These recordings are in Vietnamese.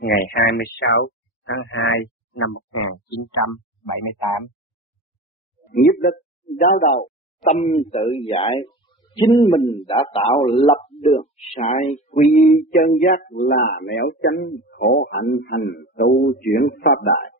ngày 26 tháng 2 năm 1978. Nghiệp lực đau đầu, tâm tự giải, chính mình đã tạo lập được sai, quy chân giác là nẻo chánh, khổ hạnh hành tu chuyển pháp đại.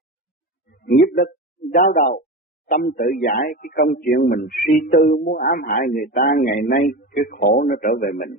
Nghiệp lực đau đầu, tâm tự giải cái công chuyện mình suy tư muốn ám hại người ta ngày nay cái khổ nó trở về mình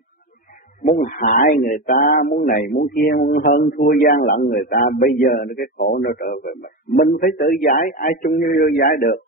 muốn hại người ta, muốn này, muốn kia, muốn hơn thua gian lận người ta, bây giờ nó cái khổ nó trở về mình. Mình phải tự giải, ai chung như giải được.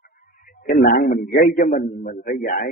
Cái nạn mình gây cho mình mình phải giải.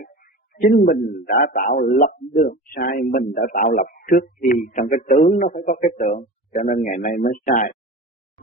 Chính mình đã tạo lập được sai, mình đã tạo lập trước thì trong cái tưởng nó phải có cái tượng cho nên ngày nay mới sai.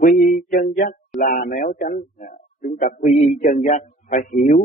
Quy y chân giác là néo tránh. À, chúng ta quy y chân giác phải hiểu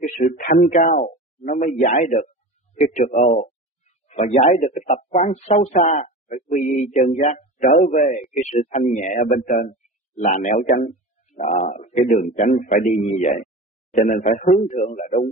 cái sự thanh cao nó mới giải được cái trượt ô và giải được cái tập quán sâu xa phải quy y chân giác, trở về cái sự thanh nhẹ ở bên trên là nẻo chánh đó, cái đường chánh phải đi như vậy. Cho nên phải hướng thượng là đúng.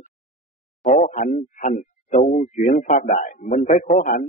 Khổ hạnh hành tu chuyển pháp đại. Mình phải khổ hạnh.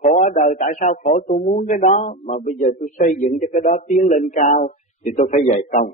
Khổ ở đời, tại sao khổ? Tôi muốn cái đó, mà bây giờ tôi xây dựng cho cái đó tiến lên cao thì tôi phải dày công.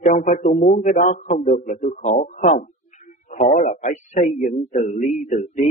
Chứ không phải tôi muốn cái đó không được là tôi khổ. Không. Khổ là phải xây dựng từ ly từ tí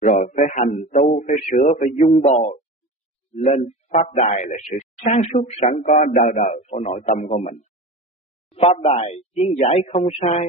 rồi phải hành tu, phải sửa, phải dung bồi. Lên Pháp Đài là sự sáng suốt sẵn có đời đời của nội tâm của mình. Pháp Đài tiến giải không sai,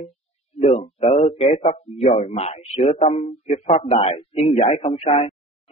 đường tơ kẻ tóc dồi mài sửa tâm, cái Pháp Đài tiến giải không sai.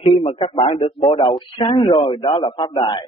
Khi mà các bạn được bộ đầu sáng rồi, đó là Pháp Đài.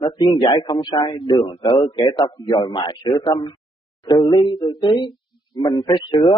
Nó tiến giải không sai, đường tơ kẻ tóc dồi mài sửa tâm. Từ ly từ tí, mình phải sửa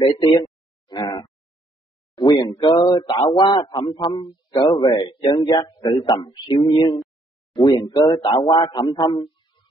để tiến. À, quyền cơ tạo hóa thẩm thâm trở về chân giác tự tầm siêu nhiên. Quyền cơ tạo hóa thẩm thâm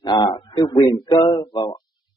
à, cái quyền cơ và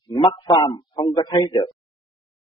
mắt phàm không có thấy được.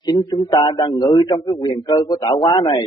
Chính chúng ta đang ngự trong cái quyền cơ của tạo hóa này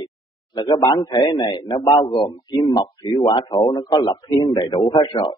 là cái bản thể này nó bao gồm kim mộc thủy hỏa thổ nó có lập thiên đầy đủ hết rồi.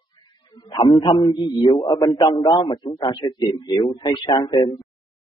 Thẩm thâm di diệu ở bên trong đó mà chúng ta sẽ tìm hiểu thấy sang thêm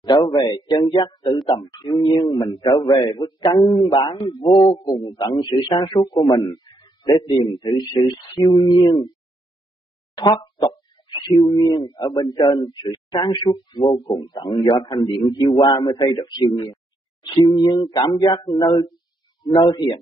trở về chân giác tự tầm. Siêu nhiên mình trở về với căn bản vô cùng tận sự sáng suốt của mình để tìm thử sự siêu nhiên, thoát tục siêu nhiên ở bên trên. Sự sáng suốt vô cùng tận do thanh điện chiêu qua mới thấy được siêu nhiên. Siêu nhiên cảm giác nơi nơi thiền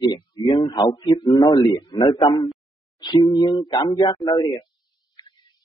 tiền duyên hậu kiếp nói liền nơi tâm. Siêu nhiên cảm giác nơi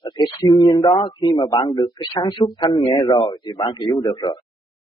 và cái siêu nhiên đó khi mà bạn được cái sáng suốt thanh nhẹ rồi thì bạn hiểu được rồi.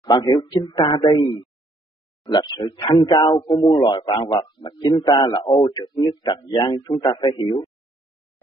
Bạn hiểu chính ta đây là sự thanh cao của muôn loài vạn vật mà chính ta là ô trực nhất trần gian chúng ta phải hiểu.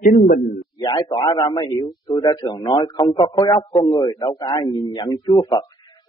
Chính mình giải tỏa ra mới hiểu. Tôi đã thường nói không có khối óc con người đâu có ai nhìn nhận Chúa Phật.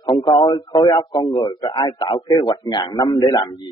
Không có khối óc con người có ai tạo kế hoạch ngàn năm để làm gì.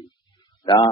Đó,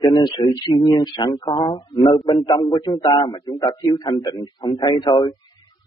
cho nên sự siêu nhiên sẵn có nơi bên trong của chúng ta mà chúng ta thiếu thanh tịnh không thấy thôi.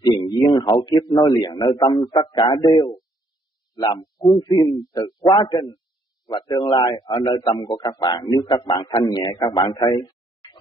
Tiền duyên hậu kiếp nói liền nơi tâm tất cả đều làm cuốn phim từ quá trình và tương lai ở nơi tâm của các bạn. Nếu các bạn thanh nhẹ, các bạn thấy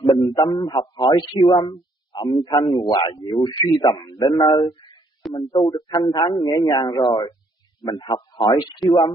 bình tâm học hỏi siêu âm, âm thanh hòa diệu suy tầm đến nơi mình tu được thanh thản nhẹ nhàng rồi, mình học hỏi siêu âm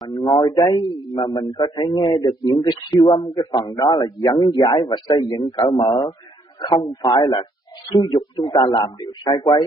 mình ngồi đây mà mình có thể nghe được những cái siêu âm cái phần đó là dẫn giải và xây dựng cởi mở, không phải là xúi dục chúng ta làm điều sai quấy.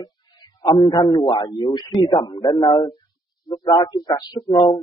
Âm thanh hòa diệu suy tầm đến nơi, lúc đó chúng ta xuất ngôn,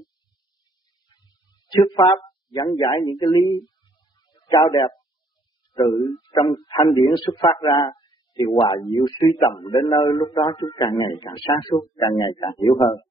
trước pháp, dẫn giải những cái lý cao đẹp từ trong thanh điển xuất phát ra thì hòa diệu suy tầm đến nơi lúc đó chúng càng ngày càng sáng suốt, càng ngày càng hiểu hơn.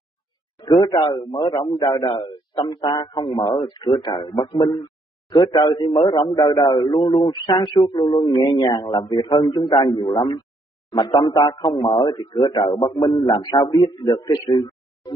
Cửa trời mở rộng đời đời, tâm ta không mở, cửa trời bất minh. Cửa trời thì mở rộng đời đời, luôn luôn sáng suốt, luôn luôn nhẹ nhàng, làm việc hơn chúng ta nhiều lắm. Mà tâm ta không mở thì cửa trời bất minh làm sao biết được cái sự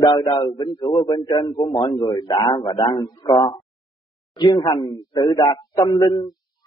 đời đời vĩnh cửu ở bên trên của mọi người đã và đang có. Chuyên hành tự đạt tâm linh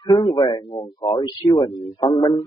hướng về nguồn cội siêu hình phân minh.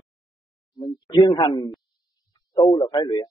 Mình chuyên hành tu là phải luyện.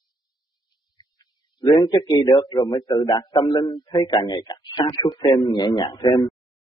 Luyện cho kỳ được rồi mới tự đạt tâm linh, thấy càng ngày càng sáng suốt thêm, nhẹ nhàng thêm,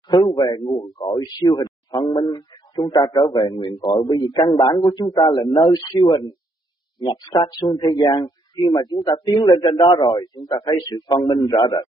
hướng về nguồn cội siêu hình phân minh, chúng ta trở về nguyện cội bởi vì căn bản của chúng ta là nơi siêu hình nhập sát xuống thế gian. Khi mà chúng ta tiến lên trên đó rồi, chúng ta thấy sự phân minh rõ rệt.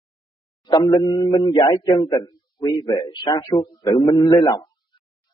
Tâm linh minh giải chân tình, quy về sáng suốt, tự minh lấy lòng.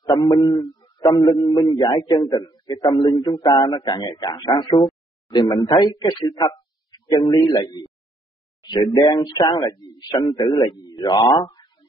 Tâm minh tâm linh minh giải chân tình, cái tâm linh chúng ta nó càng ngày càng sáng suốt, thì mình thấy cái sự thật, chân lý là gì, sự đen sáng là gì, sanh tử là gì? Rõ,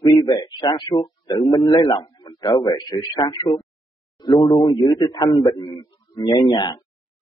quy về sáng suốt, tự minh lấy lòng, mình trở về sự sáng suốt, luôn luôn giữ cái thanh bình nhẹ nhàng,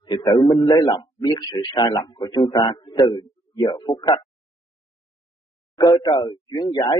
thì tự minh lấy lòng biết sự sai lầm của chúng ta từ giờ phút khắc. Cơ trời chuyển giải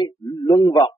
luân vọng,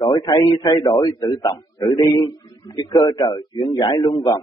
đổi thay thay đổi tự tổng tự đi, cái cơ trời chuyển giải luân vòng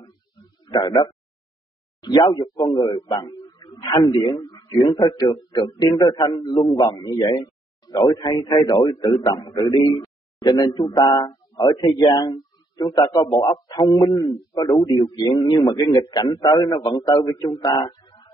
trời đất. Giáo dục con người bằng thanh điển chuyển tới trượt trượt tiến tới thanh luân vòng như vậy. Đổi thay thay đổi tự tầm tự đi. Cho nên chúng ta ở thế gian chúng ta có bộ óc thông minh có đủ điều kiện nhưng mà cái nghịch cảnh tới nó vẫn tới với chúng ta.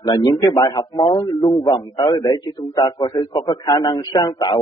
Là những cái bài học mới luân vòng tới để cho chúng ta có thể có cái khả năng sáng tạo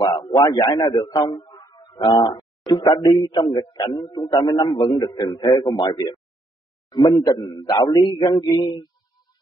và hóa giải nó được không? À, chúng ta đi trong nghịch cảnh chúng ta mới nắm vững được tình thế của mọi việc. Minh tình đạo lý gắn ghi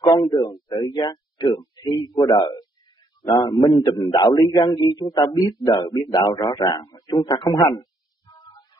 con đường tự giác trường thi của đời. Đó, minh tình đạo lý gắn gì chúng ta biết đời biết đạo rõ ràng chúng ta không hành.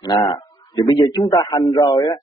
À, thì bây giờ chúng ta hành rồi á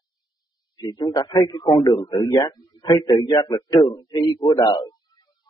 thì chúng ta thấy cái con đường tự giác thấy tự giác là trường thi của đời.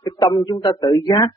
Cái tâm chúng ta tự giác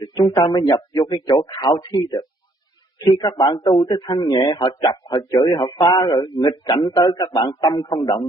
thì chúng ta mới nhập vô cái chỗ khảo thi được. Khi các bạn tu tới thanh nhẹ họ chập họ chửi họ phá rồi nghịch cảnh tới các bạn tâm không động.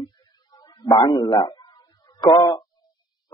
Bạn là có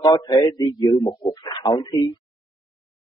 có thể đi dự một cuộc khảo thi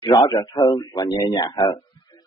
rõ rệt hơn và nhẹ nhàng hơn.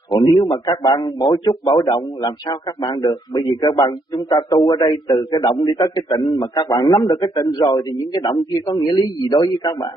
Còn nếu mà các bạn mỗi chút bảo động làm sao các bạn được? Bởi vì các bạn chúng ta tu ở đây từ cái động đi tới cái tịnh mà các bạn nắm được cái tịnh rồi thì những cái động kia có nghĩa lý gì đối với các bạn?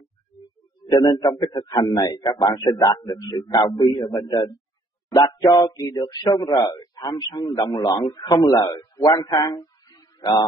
Cho nên trong cái thực hành này các bạn sẽ đạt được sự cao quý ở bên trên. Đạt cho kỳ được sớm rời, tham sân động loạn không lời, quan thang. Đó,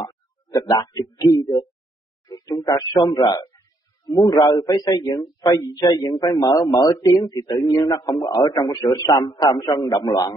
đạt thì kỳ được. Chúng ta sớm rời, muốn rời phải xây dựng, phải xây dựng phải mở mở tiếng thì tự nhiên nó không có ở trong cái sự tham tham sân động loạn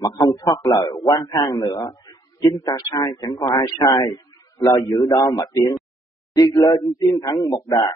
mà không thoát lời quan thang nữa. Chính ta sai chẳng có ai sai, lo giữ đó mà tiến. Đi lên tiến thẳng một đà,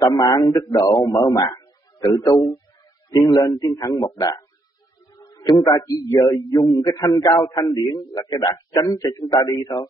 tâm an đức độ mở màn, tự tu, tiến lên tiến thẳng một đà. Chúng ta chỉ giờ dùng cái thanh cao thanh điển là cái đạt tránh cho chúng ta đi thôi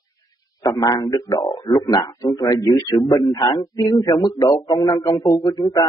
ta mang đức độ lúc nào. Chúng ta giữ sự bình thản, tiến theo mức độ công năng công phu của chúng ta,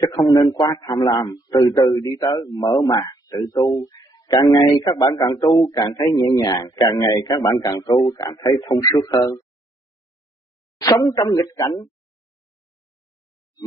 chứ không nên quá tham lam. Từ từ đi tới, mở màn, tự tu. Càng ngày các bạn càng tu, càng thấy nhẹ nhàng. Càng ngày các bạn càng tu, càng thấy thông suốt hơn. Sống trong nghịch cảnh,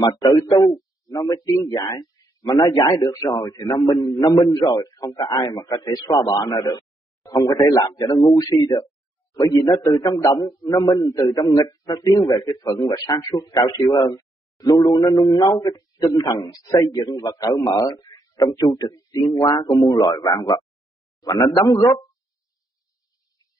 mà tự tu, nó mới tiến giải. Mà nó giải được rồi thì nó minh nó minh rồi. Không có ai mà có thể xóa bỏ nó được. Không có thể làm cho nó ngu si được bởi vì nó từ trong động, nó minh từ trong nghịch, nó tiến về cái thuận và sáng suốt cao siêu hơn. Luôn luôn nó nung nấu cái tinh thần xây dựng và cởi mở trong chu trình tiến hóa của muôn loài vạn vật. Và nó đóng góp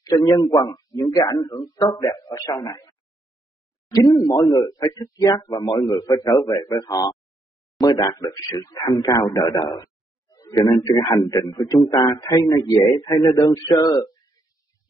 cho nhân quần những cái ảnh hưởng tốt đẹp ở sau này. Chính mọi người phải thức giác và mọi người phải trở về với họ mới đạt được sự thanh cao đời đời. Cho nên cái hành trình của chúng ta thấy nó dễ, thấy nó đơn sơ,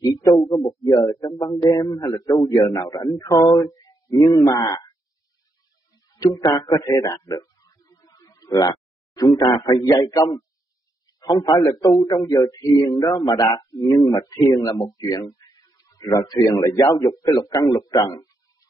chỉ tu có một giờ trong ban đêm hay là tu giờ nào rảnh thôi. Nhưng mà chúng ta có thể đạt được là chúng ta phải dày công. Không phải là tu trong giờ thiền đó mà đạt, nhưng mà thiền là một chuyện. Rồi thiền là giáo dục cái lục căn lục trần,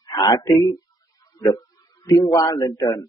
hạ trí, được tiến qua lên trên.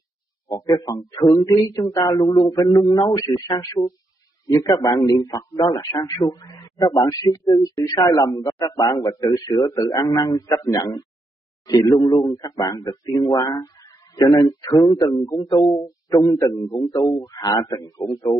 Còn cái phần thượng trí chúng ta luôn luôn phải nung nấu sự sáng suốt. Như các bạn niệm Phật, đó là sáng suốt các bạn suy tư sự sai lầm của các bạn và tự sửa, tự ăn năn, chấp nhận, thì luôn luôn các bạn được tiến hóa. Cho nên thượng từng cũng tu, trung từng cũng tu, hạ từng cũng tu.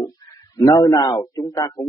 Nơi nào chúng ta cũng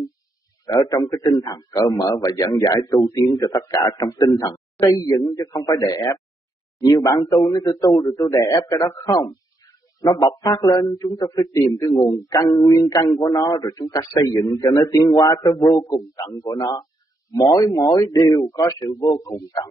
ở trong cái tinh thần cởi mở và dẫn giải tu tiến cho tất cả trong tinh thần xây dựng chứ không phải đè ép. Nhiều bạn tu nếu tôi tu rồi tôi đè ép cái đó không nó bộc phát lên, chúng ta phải tìm cái nguồn căn nguyên căn của nó, rồi chúng ta xây dựng cho nó tiến hóa tới vô cùng tận của nó. Mỗi mỗi đều có sự vô cùng tận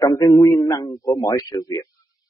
trong cái nguyên năng của mỗi sự việc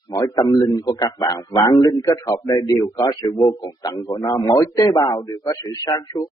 mỗi tâm linh của các bạn. Vạn linh kết hợp đây đều có sự vô cùng tận của nó. Mỗi tế bào đều có sự sáng suốt,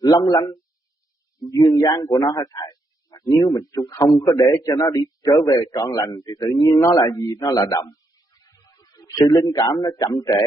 long lanh, duyên dáng của nó hết thảy. Nếu mình chúng không có để cho nó đi trở về trọn lành, thì tự nhiên nó là gì? Nó là động sự linh cảm nó chậm trễ,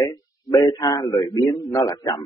bê tha lười biếng nó là chậm.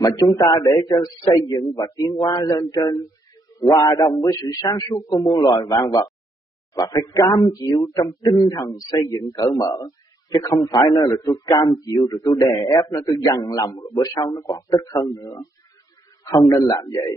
Mà chúng ta để cho xây dựng và tiến hóa lên trên hòa đồng với sự sáng suốt của muôn loài vạn vật và phải cam chịu trong tinh thần xây dựng cởi mở. Chứ không phải nói là tôi cam chịu rồi tôi đè ép nó tôi dằn lòng rồi bữa sau nó còn tức hơn nữa. Không nên làm vậy.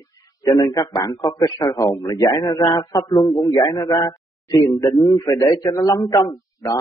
Cho nên các bạn có cái soi hồn là giải nó ra pháp luân cũng giải nó ra. Thiền định phải để cho nó lắng trong. Đó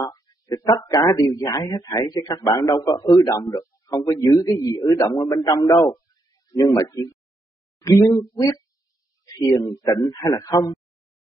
thì tất cả đều giải hết thảy chứ các bạn đâu có ứ động được. Không có giữ cái gì ứ động ở bên trong đâu. Nhưng mà chỉ kiên quyết thiền tịnh hay là không?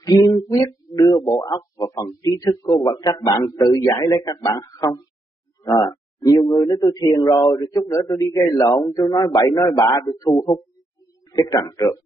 Kiên quyết đưa bộ óc và phần trí thức của các bạn tự giải lấy các bạn không? À, nhiều người nói tôi thiền rồi rồi chút nữa tôi đi gây lộn tôi nói bậy nói bạ tôi thu hút cái trần trượt.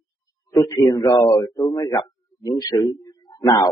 Tôi thiền rồi tôi mới gặp những sự nào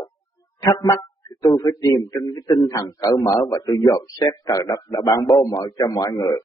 thắc mắc thì tôi phải tìm trên cái tinh thần cởi mở và tôi dồn xét trời đất đã ban bố mọi cho mọi người.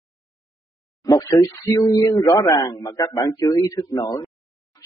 Một sự siêu nhiên rõ ràng mà các bạn chưa ý thức nổi.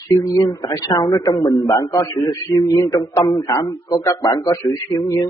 Siêu nhiên, tại sao nó trong mình bạn có sự siêu nhiên, trong tâm khảm có các bạn có sự siêu nhiên?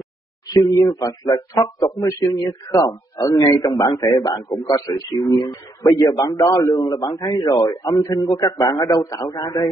Siêu nhiên Phật là thoát tục mới siêu nhiên không? Ở ngay trong bản thể bạn cũng có sự siêu nhiên. Bây giờ bạn đo lường là bạn thấy rồi, âm thanh của các bạn ở đâu tạo ra đây?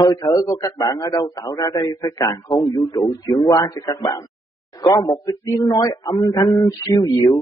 Hơi thở của các bạn ở đâu tạo ra đây? Phải càng khôn vũ trụ chuyển hóa cho các bạn. Có một cái tiếng nói âm thanh siêu diệu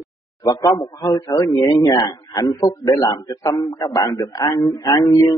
và có một hơi thở nhẹ nhàng, hạnh phúc để làm cho tâm các bạn được an an nhiên.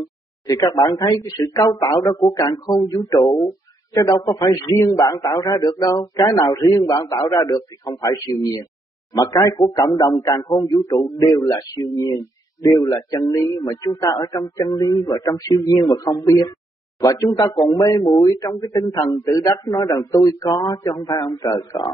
Thì các bạn thấy cái sự cấu tạo đó của càng khôn vũ trụ, chứ đâu có phải riêng bạn tạo ra được đâu. Cái nào riêng bạn tạo ra được thì không phải siêu nhiên. Mà cái của cộng đồng càng khôn vũ trụ đều là siêu nhiên, đều là chân lý mà chúng ta ở trong chân lý và trong siêu nhiên mà không biết và chúng ta còn mê muội trong cái tinh thần tự đắc nói rằng tôi có chứ không phải ông trời có.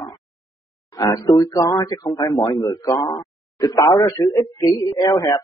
À tôi có chứ không phải mọi người có. Thì tạo ra sự ích kỷ eo hẹp.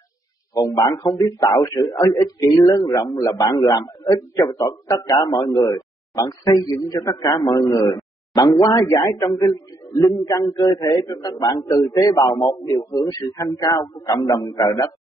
Còn bạn không biết tạo sự ích kỷ lớn rộng là bạn làm ích cho tất cả mọi người. Bạn xây dựng cho tất cả mọi người. Bạn hóa giải trong cái linh căn cơ thể cho các bạn từ tế bào một điều hưởng sự thanh cao của cộng đồng trời đất.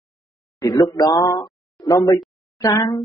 Thì lúc đó nó mới sáng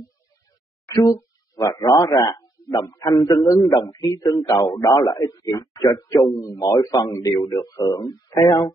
suốt và rõ ràng đồng thanh tương ứng, đồng khí tương cầu, đó là ích kỷ cho chung mỗi phần đều được hưởng. Thấy không?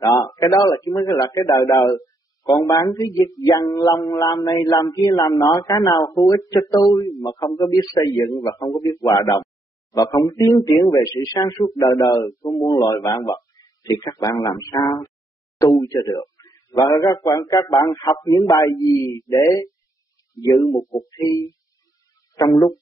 Đó, cái đó là chúng mới là cái đời đời còn bạn cứ việc dằn lòng làm này, làm kia, làm nọ, cái nào hữu ích cho tôi mà không có biết xây dựng và không có biết hòa đồng và không tiến triển về sự sáng suốt đời đời của muôn loài vạn vật, thì các bạn làm sao tu cho được? Và các bạn các bạn học những bài gì để dự một cuộc thi trong lúc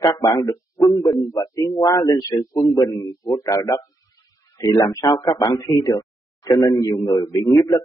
các bạn được quân bình và tiến hóa lên sự quân bình của trời đất, thì làm sao các bạn thi được? Cho nên nhiều người bị nghiệp lực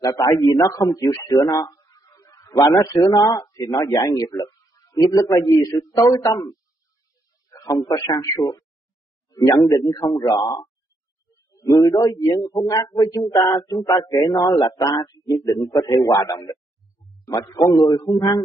là tại vì nó không chịu sửa nó. Và nó sửa nó thì nó giải nghiệp lực. Nghiệp lực là gì? Sự tối tâm. Không có sáng suốt. Nhận định không rõ. Người đối diện hung ác với chúng ta chúng ta kể nó là ta nhất định có thể hòa đồng được. Mà con người hung hăng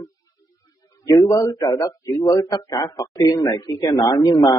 chữ với trời đất chữ với tất cả Phật tiên này kia cái nọ. Nhưng mà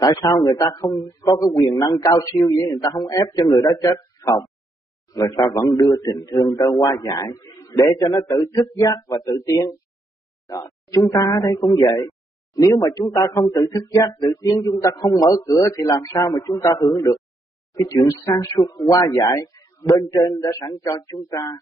tại sao người ta không có cái quyền năng cao siêu vậy? Người ta không ép cho người đó chết không? Người ta vẫn đưa tình thương tới qua giải để cho nó tự thức giác và tự tiến. Đó. chúng ta đây cũng vậy. Nếu mà chúng ta không tự thức giác, tự tiến, chúng ta không mở cửa thì làm sao mà chúng ta hưởng được cái chuyện sáng suốt qua giải bên trên đã sẵn cho chúng ta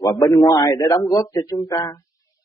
và bên ngoài đã đóng góp cho chúng ta?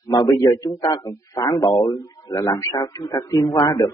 Mà bây giờ chúng ta còn phản bội là làm sao chúng ta tiến hóa được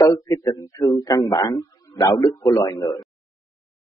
tới cái tình thương căn bản đạo đức của loài người.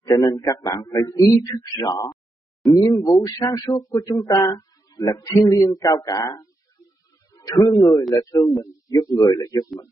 Cho nên các bạn phải ý thức rõ nhiệm vụ sáng suốt của chúng ta là thiên liêng cao cả. Thương người là thương mình, giúp người là giúp mình.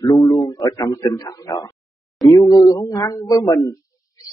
Luôn luôn ở trong tinh thần đó. Nhiều người hung hăng với mình,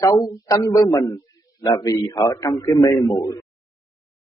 xấu tánh với mình là vì họ trong cái mê muội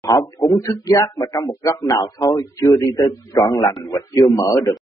Họ cũng thức giác mà trong một góc nào thôi, chưa đi tới trọn lành và chưa mở được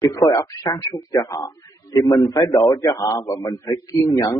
cái khối óc sáng suốt cho họ. Thì mình phải độ cho họ và mình phải kiên nhẫn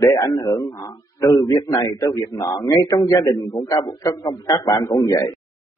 để ảnh hưởng họ. Từ việc này tới việc nọ, ngay trong gia đình cũng các, các, các bạn cũng vậy.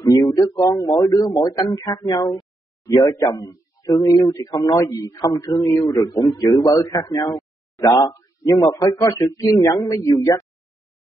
Nhiều đứa con, mỗi đứa mỗi tánh khác nhau. Vợ chồng thương yêu thì không nói gì, không thương yêu rồi cũng chửi bới khác nhau. Đó, nhưng mà phải có sự kiên nhẫn mới dìu dắt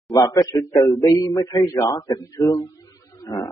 và cái sự từ bi mới thấy rõ tình thương. À,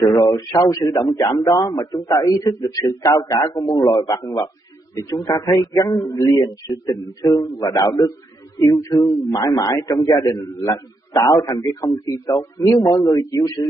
rồi sau sự động chạm đó mà chúng ta ý thức được sự cao cả của muôn loài vật vật thì chúng ta thấy gắn liền sự tình thương và đạo đức yêu thương mãi mãi trong gia đình là tạo thành cái không khí tốt. Nếu mọi người chịu sự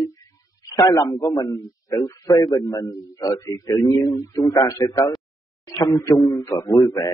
sai lầm của mình tự phê bình mình rồi thì tự nhiên chúng ta sẽ tới sống chung và vui vẻ.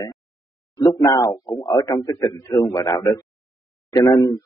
Lúc nào cũng ở trong cái tình thương và đạo đức. Cho nên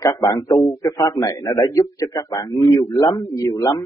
các bạn tu cái pháp này nó đã giúp cho các bạn nhiều lắm nhiều lắm.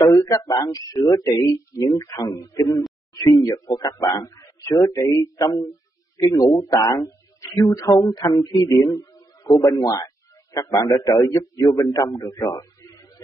Tự các bạn sửa trị những thần kinh suy nhược của các bạn, sửa trị trong cái ngũ tạng thiếu thốn thanh khí điển của bên ngoài, các bạn đã trợ giúp vô bên trong được rồi.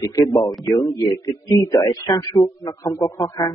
Thì cái bồi dưỡng về cái trí tuệ sáng suốt nó không có khó khăn.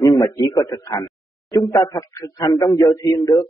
Nhưng mà chỉ có thực hành. Chúng ta thật thực hành trong giờ thiền được.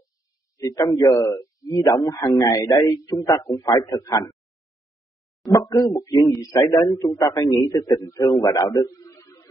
Thì trong giờ di động hàng ngày đây, chúng ta cũng phải thực hành bất cứ một chuyện gì xảy đến, chúng ta phải nghĩ tới tình thương và đạo đức.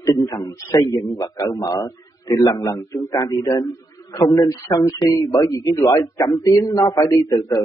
Tinh thần xây dựng và cởi mở, thì lần lần chúng ta đi đến, không nên sân si bởi vì cái loại chậm tiến nó phải đi từ từ.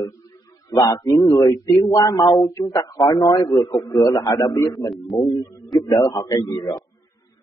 Và những người tiến quá mau, chúng ta khỏi nói vừa cục cửa là họ đã biết mình muốn giúp đỡ họ cái gì rồi.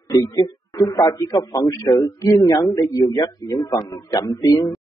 Thì chứ chúng ta chỉ có phận sự kiên nhẫn để dìu dắt những phần chậm tiến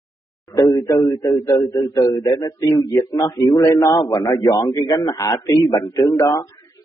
từ từ từ từ từ từ để nó tiêu diệt, nó hiểu lấy nó và nó dọn cái gánh hạ trí bành trướng đó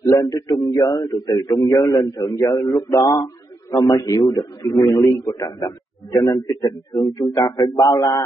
lên tới trung giới, rồi từ trung giới lên thượng giới. Lúc đó nó mới hiểu được cái nguyên lý của trời đất cho nên cái tình thương chúng ta phải bao la,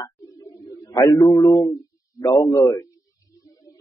phải luôn luôn độ người,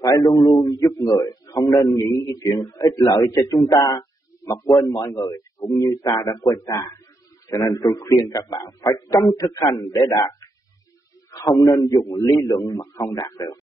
phải luôn luôn giúp người. Không nên nghĩ cái chuyện ích lợi cho chúng ta mà quên mọi người, cũng như ta đã quên ta. Cho nên tôi khuyên các bạn phải trong thực hành để đạt không nên dùng lý luận mà không đạt được.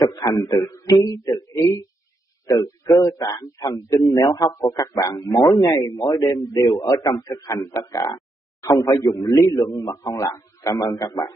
Thực hành từ trí, từ ý, từ cơ tạng, thần kinh néo hóc của các bạn, mỗi ngày, mỗi đêm đều ở trong thực hành tất cả. Không phải dùng lý luận mà không làm. Cảm ơn các bạn.